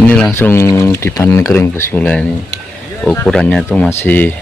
ini langsung dipanen kering bosku lah ini. Ukurannya itu masih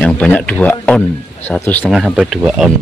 yang banyak dua on satu setengah sampai dua on.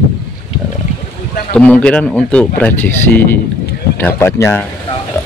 Kemungkinan untuk prediksi dapatnya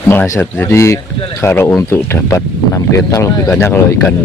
meleset. Jadi kalau untuk dapat 6 ketal logikanya kalau ikan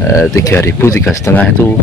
e, 3000 tiga setengah itu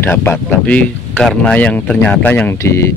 dapat. Tapi karena yang ternyata yang di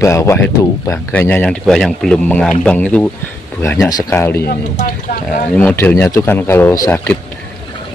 bawah itu bangkainya yang di bawah yang belum mengambang itu banyak sekali ini. Nah, ini modelnya itu kan kalau sakit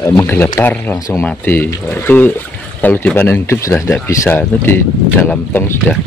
e, menggelepar langsung mati. Itu kalau dipanen hidup sudah tidak bisa. Itu di dalam tong sudah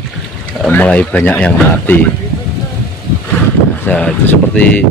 e, mulai banyak yang mati. Nah, itu seperti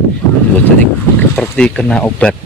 jadi seperti kena obat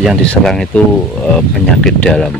yang diserang itu e, penyakit dalam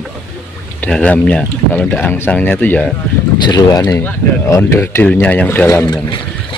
dalamnya. Kalau tidak angsangnya itu ya jeruan onderdilnya yang dalam yang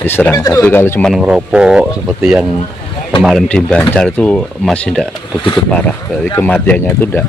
diserang. Tapi kalau cuma ngerokok seperti yang kemarin di Bancar itu masih tidak begitu parah. Jadi kematiannya itu tidak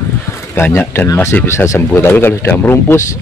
banyak dan masih bisa sembuh. Tapi kalau sudah merumpus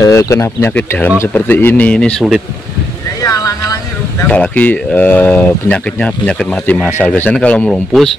eh, kena penyakit dalam seperti ini ini sulit apalagi e, penyakitnya penyakit mati massal biasanya kalau merumpus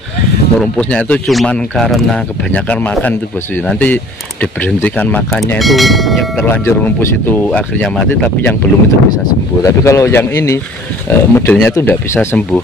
merumpusnya itu cuman karena kebanyakan makan itu bos. Nanti diberhentikan makannya itu yang terlanjur merumpus itu akhirnya mati tapi yang belum itu bisa sembuh. Tapi kalau yang ini e, modelnya itu tidak bisa sembuh.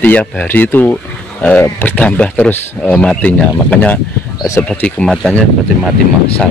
Tiap hari itu e, bertambah terus e, matinya. Makanya e, seperti kematiannya seperti mati massal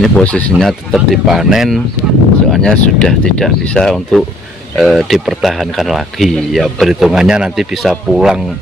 ini posisinya tetap dipanen soalnya sudah tidak bisa untuk e, dipertahankan lagi. Ya perhitungannya nanti bisa pulang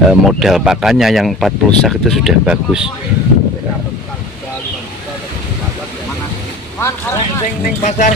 e, modal pakannya yang 40 sak itu sudah bagus.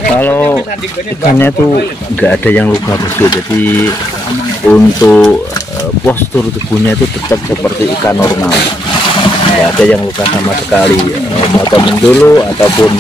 Kalau ikannya tuh nggak ada yang luka bosku jadi untuk e, postur tubuhnya itu tetap seperti ikan normal nggak ada yang luka sama sekali motomin dulu ataupun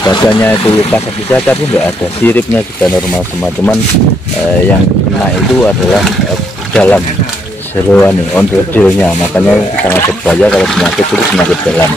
badannya itu luka saja tapi nggak ada. Siripnya juga normal semua cuman eh, yang kena itu adalah eh, dalam seruan nih onderdilnya makanya sangat berbahaya kalau penyakit itu penyakit dalam.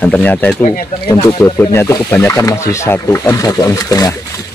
Dan ternyata itu untuk bobotnya itu kebanyakan masih satu on satu on setengah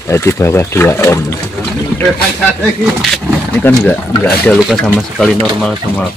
eh, di bawah dua on. Ini kan nggak nggak ada luka sama sekali normal semua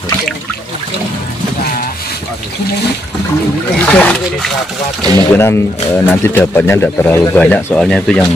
kemungkinan e, nanti dapatnya tidak terlalu banyak soalnya itu yang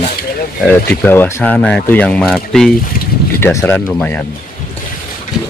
e, di bawah sana itu yang mati di dasaran lumayan.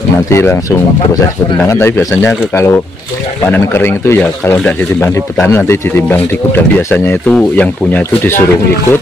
Nanti langsung proses pertimbangan tapi biasanya kalau panen kering itu ya kalau tidak ditimbang di petani nanti ditimbang di gudang. Biasanya itu yang punya itu disuruh ikut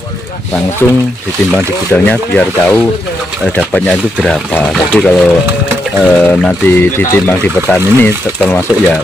langsung ditimbang di gudangnya biar tahu e, dapatnya itu berapa. Tapi kalau e, nanti ditimbang di petani ini termasuk ya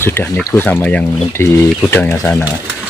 sudah nego sama yang di gudangnya sana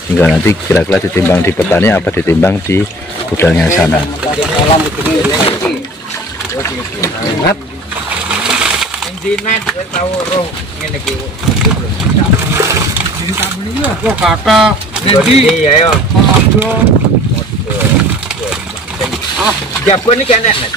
hingga nanti kira-kira ditimbang di petani apa ditimbang di gudangnya sana Jabu ini kena net.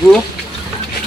Bu.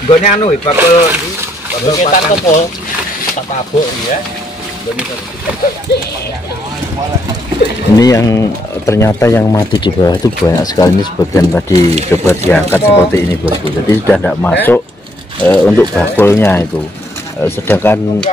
Gone anu bakul ndi? Bakul ketan kepo. Tak ya. Ini yang ternyata yang mati di bawah itu banyak sekali. Ini sebagian tadi coba diangkat seperti ini bosku jadi sudah tidak masuk e, untuk bakulnya itu. E, sedangkan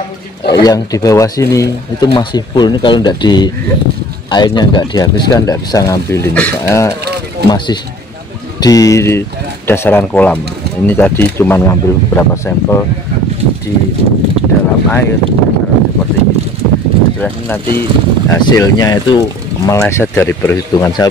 e, yang di bawah sini itu masih full. Ini kalau tidak di airnya nggak dihabiskan tidak bisa ngambil ini soalnya masih di dasaran kolam. Ini tadi cuma ngambil beberapa sampel di dalam air nanti hasilnya itu meleset dari perhitungan saya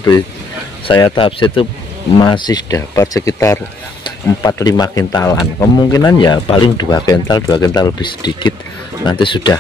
saya tahap itu masih dapat sekitar 4-5 kintalan kemungkinan ya paling dua kental dua kental lebih sedikit nanti sudah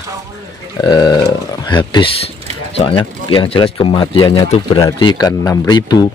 eh, habis. Soalnya yang jelas kematiannya itu berarti kan 6000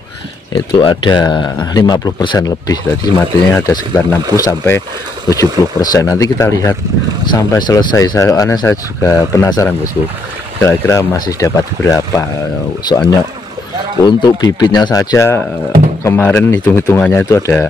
itu ada 50% lebih jadi matinya ada sekitar 60 sampai 70% nanti kita lihat sampai selesai. Soalnya saya juga penasaran bosku kira-kira masih dapat berapa? Soalnya untuk bibitnya saja kemarin hitung-hitungannya itu ada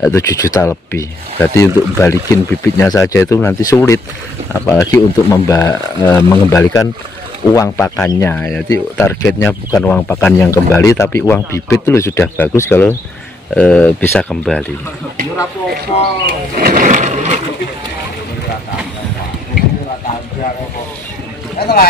7 juta lebih. Berarti untuk balikin bibitnya saja itu nanti sulit. Apalagi untuk memba, mengembalikan uang pakannya jadi targetnya bukan uang pakan yang kembali tapi uang bibit itu sudah bagus kalau eh, bisa kembali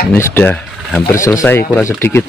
ini sudah hampir selesai kurang sedikit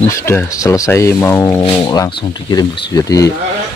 ini sudah selesai mau langsung dikirim bos jadi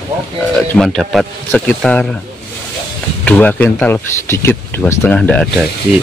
uh, cuman dapat sekitar dua kental lebih sedikit dua setengah tidak ada. Jadi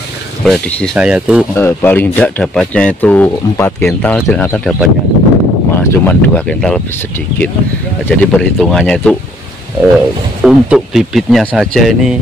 prediksi saya tuh uh, paling tidak dapatnya itu empat kental ternyata dapatnya malah cuma dua kental lebih sedikit. Nah, jadi perhitungannya itu uh, untuk bibitnya saja ini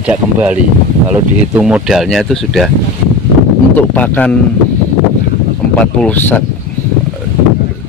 tidak kembali. Kalau dihitung modalnya itu sudah untuk pakan 40 sak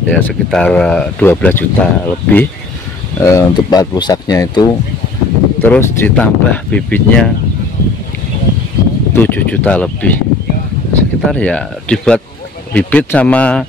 ya sekitar 12 eh, juta lebih e, untuk 40 saknya itu. Terus ditambah bibitnya 7 juta lebih. Sekitar ya dibuat bibit sama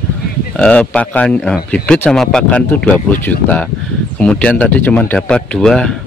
e, pakan e, bibit sama pakan itu 20 juta. Kemudian tadi cuma dapat dua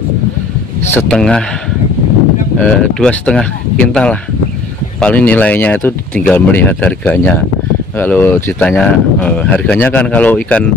setengah dua setengah kintal lah paling nilainya itu tinggal melihat harganya. Kalau ditanya uh, harganya kan kalau ikan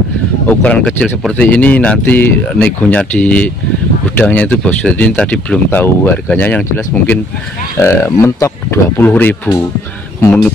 ukuran kecil seperti ini nanti negonya di gudangnya itu bos jadi tadi belum tahu harganya. Yang jelas mungkin uh, mentok 20.000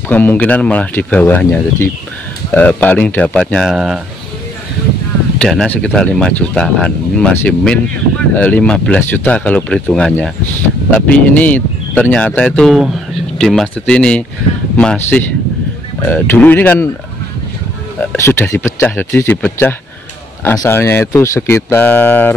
kemungkinan malah di bawahnya. Jadi uh, paling dapatnya dana sekitar 5 jutaan. Ini masih min 15 juta kalau perhitungannya. Tapi ini ternyata itu di masjid ini masih Eh, dulu ini kan uh, sudah dipecah jadi dipecah asalnya itu sekitar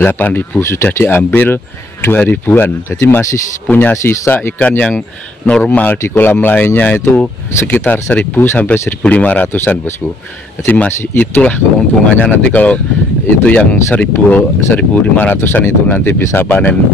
8000 sudah diambil 2000-an jadi masih punya sisa ikan yang normal di kolam lainnya itu sekitar 1000 sampai 1500-an bosku. Jadi masih itulah keuntungannya. Nanti kalau itu yang 1000 1500-an itu nanti bisa panen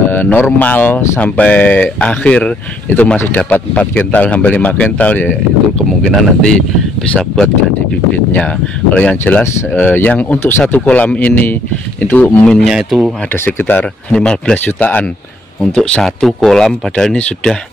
e, normal sampai akhir itu masih dapat 4 kental sampai 5 kental ya itu kemungkinan nanti bisa buat ganti bibitnya. Kalau yang jelas e, yang untuk satu kolam ini itu minnya itu ada sekitar 15 jutaan. Untuk satu kolam padahal ini sudah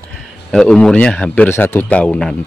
uh, umurnya hampir satu tahunan.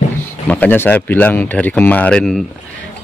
Makanya saya bilang dari kemarin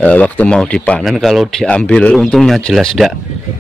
uh, waktu mau dipanen kalau diambil untungnya jelas tidak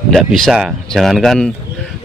tidak bisa. Jangankan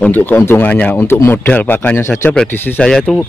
untuk keuntungannya untuk modal pakannya saja prediksi saya itu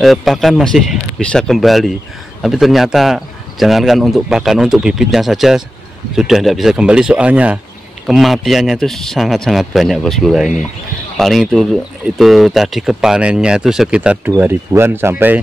uh, pakan masih bisa kembali. Tapi ternyata jangankan untuk pakan untuk bibitnya saja sudah tidak bisa kembali. Soalnya kematiannya itu sangat-sangat banyak bos gula ini. Paling itu itu tadi kepanennya itu sekitar 2000-an sampai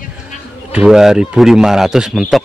2500 mentok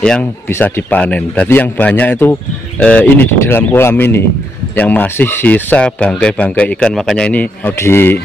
yang bisa dipanen. Jadi yang banyak itu eh, ini di dalam kolam ini. Yang masih sisa bangkai-bangkai ikan. Makanya ini mau di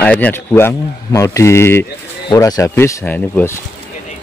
airnya dibuang mau di uras habis. Nah ini bos.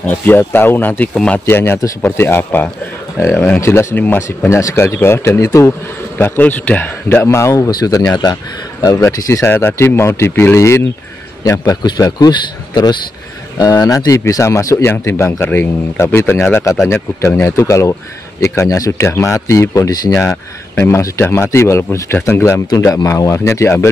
Nah, biar tahu nanti kematiannya itu seperti apa yang jelas ini masih banyak sekali di bawah dan itu bakul sudah tidak mau bosku ternyata. Eh, prediksi saya tadi mau dipilihin yang bagus-bagus terus eh, nanti bisa masuk yang timbang kering. Tapi ternyata katanya gudangnya itu kalau ikannya sudah mati kondisinya memang sudah mati walaupun sudah tenggelam itu tidak mau. Akhirnya diambil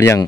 yang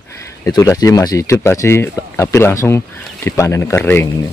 itu tadi masih hidup tadi tapi langsung dipanen kering.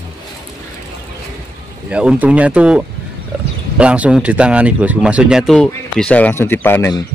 Ya untungnya itu langsung ditangani bosku maksudnya itu bisa langsung dipanen.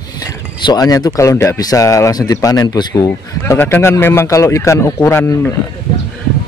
Soalnya itu kalau tidak bisa langsung dipanen bosku terkadang kan memang kalau ikan ukuran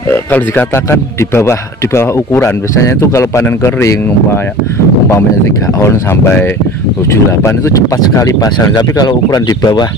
e, kalau dikatakan di bawah di bawah ukuran biasanya itu kalau panen kering umpamanya umpamanya 3 on sampai 7 8 itu cepat sekali pasang. Tapi kalau ukuran di bawah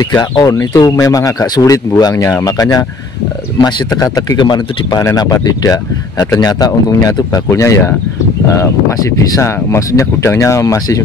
3 on itu memang agak sulit buangnya. Makanya e, masih teka-teki kemarin itu dipanen apa tidak. Nah ternyata untungnya itu bakulnya ya uh, masih bisa maksudnya gudangnya masih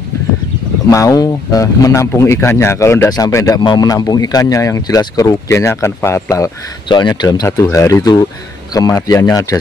mau uh, menampung ikannya. Kalau tidak sampai tidak mau menampung ikannya yang jelas kerugiannya akan fatal. Soalnya dalam satu hari itu kematiannya ada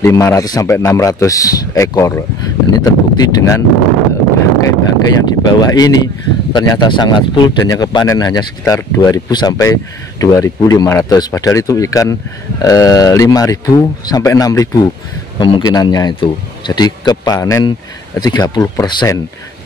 500 sampai 600 ekor. Ini terbukti dengan eh, bangkai-bangkai yang di bawah ini. Ternyata sangat full dan yang kepanen hanya sekitar 2000 sampai 2500 padahal itu ikan e, 5000 sampai 6000 kemungkinannya itu jadi kepanen 30%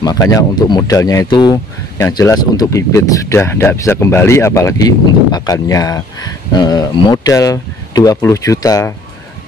makanya untuk modalnya itu yang jelas untuk bibit sudah tidak bisa kembali apalagi untuk pakannya. E, modal 20 juta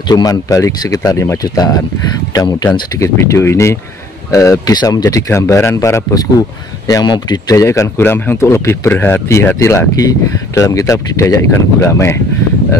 cuman balik sekitar 5 jutaan. Mudah-mudahan sedikit video ini e, bisa menjadi gambaran para bosku yang mau budidaya ikan gurame untuk lebih berhati-hati lagi dalam kita budidaya ikan gurame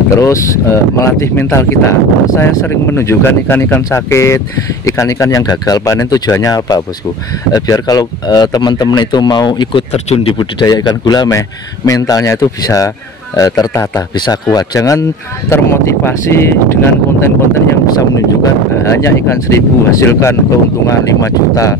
terus e, melatih mental kita saya sering menunjukkan ikan-ikan sakit ikan-ikan yang gagal panen tujuannya apa bosku e, biar kalau teman-teman itu mau ikut terjun di budidaya ikan gurame mentalnya itu bisa tertata, bisa kuat. Jangan termotivasi dengan konten-konten yang bisa menunjukkan hanya ikan seribu hasilkan keuntungan 5 juta.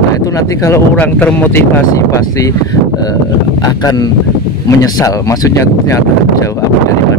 Nah, itu nanti kalau orang termotivasi pasti akan menyesal. Maksudnya ternyata jauh apa daripada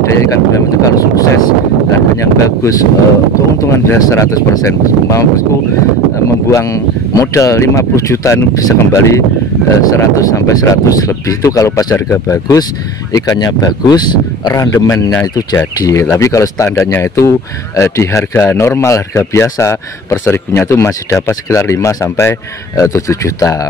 budaya ikan gurame itu kalau sukses dan yang bagus e, keuntungan sudah 100% umpama bosku e, membuang modal 50 juta bisa kembali 100 eh, sampai 100 lebih itu kalau pas harga bagus ikannya bagus randemennya itu jadi. Tapi kalau standarnya itu eh, di harga normal harga biasa per seribunya itu masih dapat sekitar 5 sampai eh, 7 juta.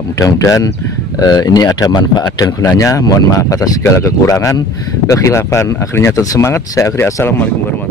Mudah-mudahan eh, ini ada manfaat dan gunanya. Mohon maaf atas segala kekurangan kekhilafan. Akhirnya tetap semangat. Saya akhiri. Assalamualaikum warahmatullahi